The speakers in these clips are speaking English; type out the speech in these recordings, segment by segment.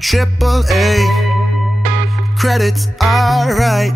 Triple A, credits alright.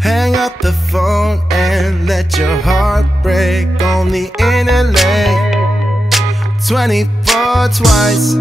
Hang up the phone and let your heart break on the NLA. 24 twice.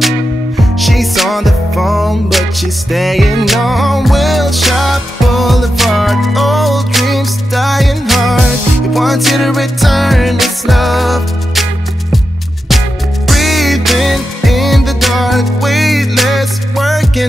She's on the phone, but she's staying on Wilshire Boulevard. Old dreams dying hard. He wants you to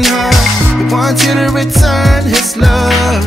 hard. He wants you to return his love.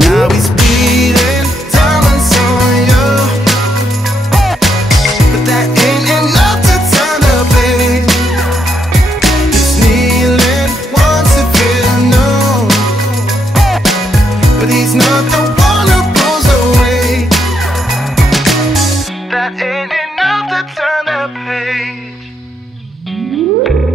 Now he's beating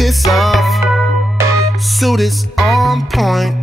is off, suit is on point.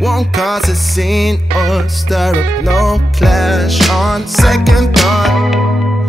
Won't cause a scene or stir up no clash on second thought.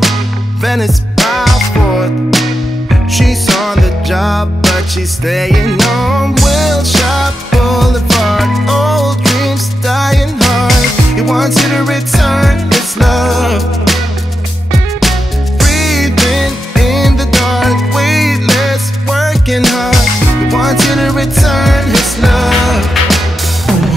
Venice by forth. She's on the job, but she's staying on Wilshire Boulevard. Old dreams